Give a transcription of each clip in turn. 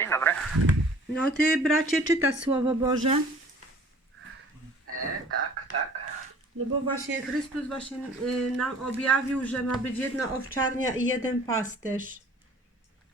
Dzień dobry. No ty, bracie, czytasz Słowo Boże? E, tak, tak. No bo właśnie Chrystus właśnie y, nam objawił, że ma być jedna owczarnia i jeden pasterz.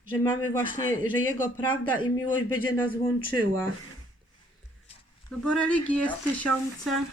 Że mamy właśnie, że Jego prawda i miłość będzie nas łączyła. No bo religii jest tysiące.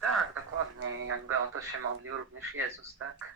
Tak, dokładnie. Jakby o to się modlił również Jezus, tak?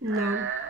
No. E,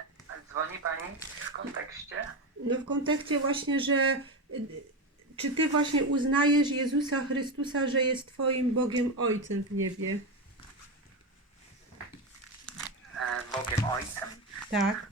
w kontekście? No w kontekście właśnie, że y, czy ty właśnie uznajesz Jezusa Chrystusa, że jest twoim Bogiem Ojcem w niebie? E, Bogiem Ojcem. Tak.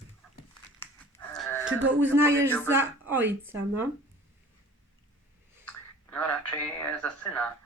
E, Czy go uznajesz za Ojca, no? No raczej za Syna.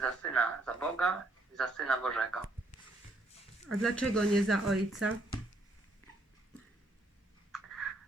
Za Syna, za Boga, za Syna Bożego. A dlaczego nie za ojca?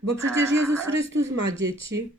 Bo przecież Jezus Chrystus ma dzieci.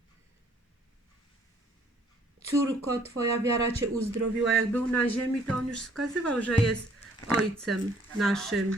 Córko, twoja wiara cię uzdrowiła. Jak był na ziemi, to on już wskazywał, że jest ojcem naszym.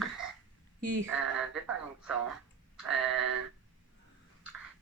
I E, wie pani co? E,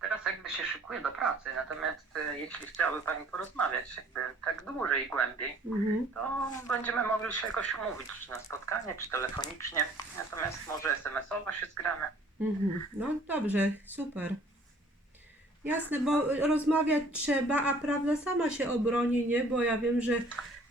teraz jakby się szykuję do pracy, natomiast e, jeśli chciałaby pani porozmawiać jakby tak dłużej i głębiej, mhm. to będziemy mogli się jakoś umówić, czy na spotkanie, czy telefonicznie. Natomiast może SMS-owo się zgramy. Mhm. No dobrze, super. Jasne, bo rozmawiać trzeba, a prawda sama się obroni, nie? Bo ja wiem, że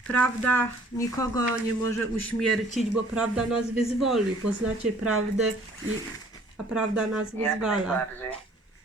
prawda nikogo nie może uśmiercić, bo prawda nas wyzwoli. Poznacie prawdę, i, a prawda nas Jak wyzwala. najbardziej.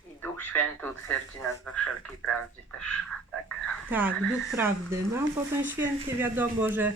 I Duch Święty utwierdzi nas we wszelkiej prawdzie też. Tak. Tak, duch prawdy. No, bo ten święty wiadomo, że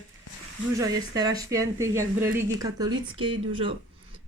dużo jest teraz świętych, jak w religii katolickiej, dużo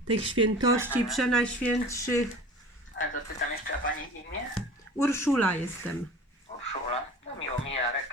tych świętości przenajświętszych. A zapytam jeszcze, a pani imię? Urszula jestem. Urszula. No miło mi, Jarek.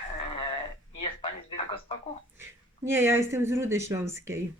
E, Jest pani z Wielkostoku? Nie, ja jestem z Rudy Śląskiej.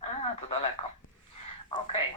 A, to daleko. Okej.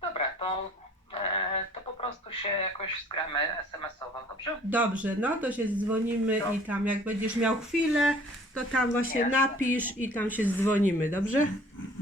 Dobra, to, e, to po prostu się jakoś zgramy SMS-owo, dobrze? Dobrze, no to się dzwonimy i tam jak będziesz miał chwilę, to tam właśnie Jasne. napisz i tam się dzwonimy, dobrze?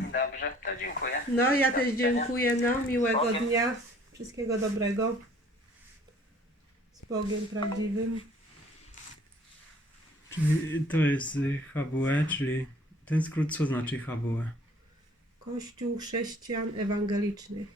Dobrze, to dziękuję. No ja Do też widzenia. dziękuję, no miłego Bogiem. dnia, wszystkiego dobrego. Z Bogiem prawdziwym. Czyli to jest y, HWE, czyli ten skrót co znaczy HWE? Kościół chrześcijan ewangelicznych.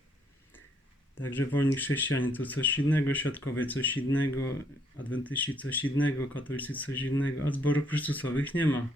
Także wolni chrześcijanie to coś innego, świadkowie coś innego, adwentyści coś innego, katolicy coś innego, a zborów Chrystusowych nie ma.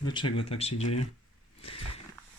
Dlaczego tak się dzieje?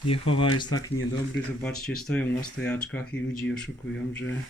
Jehowa jest taki niedobry, zobaczcie, stoją na stojaczkach i ludzi oszukują, że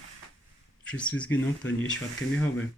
wszyscy zginą, kto nie jest świadkiem Jehowy.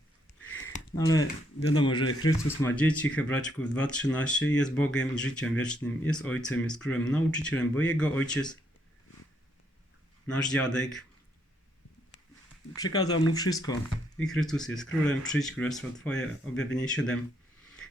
No ale wiadomo, że Chrystus ma dzieci, Hebrajczyków 2.13, jest Bogiem i życiem wiecznym, jest Ojcem, jest Królem, nauczycielem, bo Jego Ojciec, nasz dziadek, przekazał mu wszystko. I Chrystus jest Królem, przyjdź Królestwo Twoje, objawienie 7,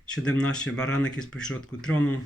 17, baranek jest pośrodku tronu,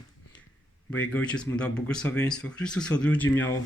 bo Jego Ojciec mu dał błogosławieństwo. Chrystus od ludzi miał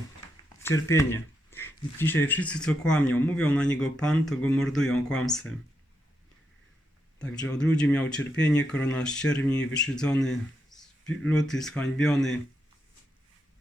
cierpienie. I dzisiaj wszyscy, co kłamią, mówią na Niego Pan, to Go mordują kłamstwem. Także od ludzi miał cierpienie, korona ścierni, wyszydzony, luty, zhańbiony,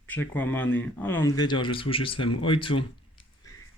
przekłamany, ale on wiedział, że służy swemu Ojcu,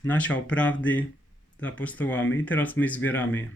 nasiał prawdy z apostołami i teraz my zbieramy.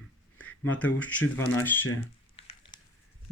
Mateusz 3,12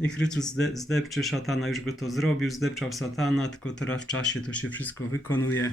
i Chrystus zde, zdepcze szatana, już go to zrobił, zdepczał satana, tylko teraz w czasie to się wszystko wykonuje.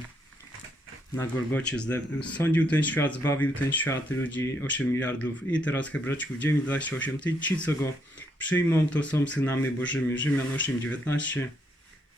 Na Golgocie zde, sądził ten świat, zbawił ten świat, ludzi 8 miliardów i teraz Hebrajczyków 9,28 Ty, ci co go przyjmą, to są synami Bożymi. Rzymian 8,19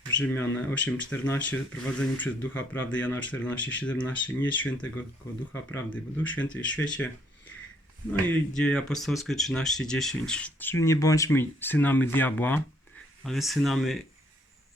Rzymian 8,14 prowadzeni przez Ducha Prawdy Jana 14,17 nie świętego, tylko Ducha Prawdy, bo Duch Święty jest w świecie. No i dzieje apostolskie 13,10 Czyli nie bądźmy synami diabła, ale synami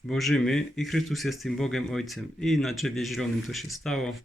Bożymi i Chrystus jest tym Bogiem Ojcem. I na drzewie zielonym to się stało.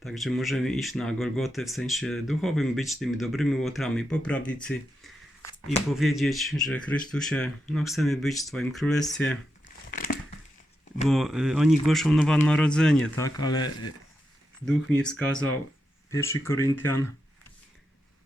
Także możemy iść na Golgotę w sensie duchowym, być tymi dobrymi łotrami po prawicy i powiedzieć, że Chrystusie, no chcemy być w Twoim Królestwie, bo y, oni głoszą nowe narodzenie, tak, ale y, Duch mi wskazał 1 Koryntian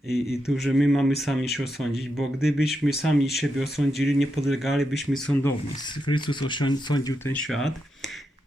i, i tu, że my mamy sami się osądzić, bo gdybyśmy sami siebie osądzili, nie podlegalibyśmy sądowi. Chrystus osądził ten świat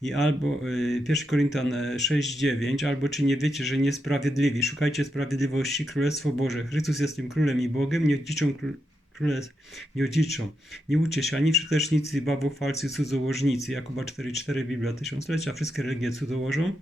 I albo y, 1 Koryntian e, 6:9, albo czy nie wiecie, że niesprawiedliwi, szukajcie sprawiedliwości, Królestwo Boże. Chrystus jest tym królem i Bogiem, nie odziczą król- królestw, nie odziczą. Nie się ani czytecznicy, bałwochwalcy, cudzołożnicy. Jakuba 4:4 Biblia Tysiąclecia, wszystkie religie cudzołożą,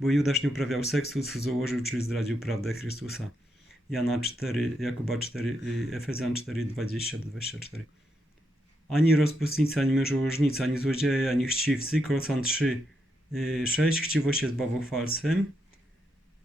bo Judasz nie uprawiał seksu, cudzołożył, czyli zdradził prawdę Chrystusa. Jana 4, Jakuba 4, y, Efezjan 4, 20 do 24. Ani rozpustnicy, ani mężołożnicy, ani złodzieje, ani chciwcy. Kolosan 3, y, 6. Chciwość jest bawuchwalstwem.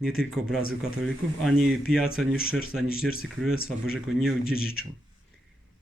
Nie tylko obrazu katolików. Ani pijacy, ani szczercy, ani zdziercy Królestwa Bożego nie odziedziczą.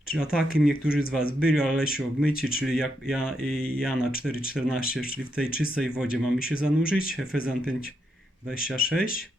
Czyli a niektórzy z was byli, ale się obmyci, czyli jak ja, y, Jana 4,14, czyli w tej czystej wodzie mamy się zanurzyć. Efezjan 5, 26.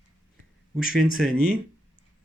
Uświęceni,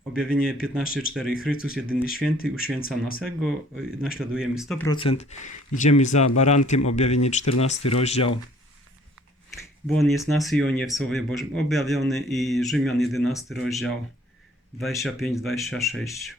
Objawienie 15.4. Chrystus jedyny święty uświęca nas. Jak naśladujemy 100%. Idziemy za barankiem. Objawienie 14 rozdział. Bo on jest na w Słowie Bożym objawiony i Rzymian 11 rozdział 25-26.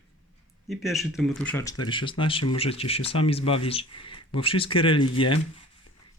I pierwszy Tymoteusza 4,16 możecie się sami zbawić, bo wszystkie religie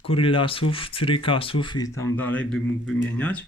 kurylasów, cyrykasów i tam dalej bym mógł wymieniać,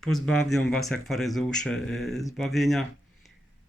pozbawią was jak faryzeusze y, zbawienia,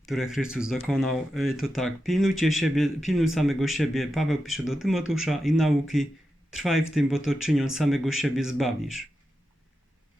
które Chrystus dokonał. Y, To tak, pilnujcie siebie, pilnuj samego siebie. Paweł pisze do Tymoteusza i nauki. Trwaj w tym, bo to czyniąc samego siebie zbawisz.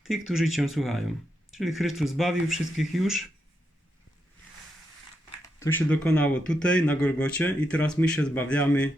Tych, którzy cię słuchają. Czyli Chrystus zbawił wszystkich już. To się dokonało tutaj na Golgocie i teraz my się zbawiamy,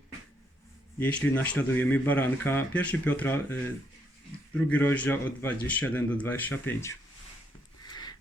jeśli naśladujemy baranka. 1 Piotra, y, drugi rozdział od 21 do 25.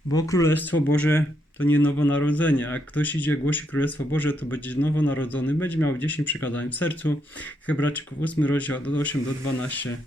Bo Królestwo Boże to nie nowonarodzenie. Jak ktoś idzie głosi Królestwo Boże, to będzie nowonarodzony, będzie miał 10 przykazań w sercu. Hebrajczyków 8 rozdział od 8 do 12.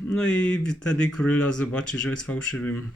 No i wtedy króla zobaczy, że jest fałszywym.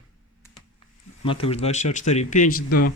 Mateusz 24, 5 do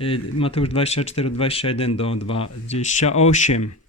y, Mateusz 24, 21 do 28.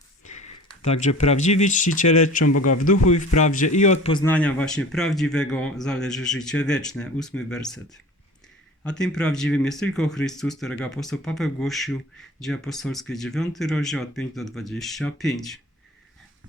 Także prawdziwi czciciele czczą Boga w duchu i w prawdzie i od poznania właśnie prawdziwego zależy życie wieczne. Ósmy werset. A tym prawdziwym jest tylko Chrystus, którego apostoł Paweł głosił, dzieje apostolskie 9 rozdział od 5 do 25.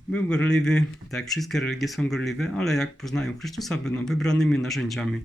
Był gorliwy, tak jak wszystkie religie są gorliwe, ale jak poznają Chrystusa, będą wybranymi narzędziami.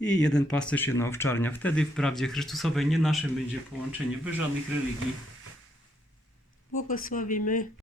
I jeden pasterz, jedna owczarnia. Wtedy w prawdzie Chrystusowej nie naszym będzie połączenie bez żadnych religii. Błogosławimy.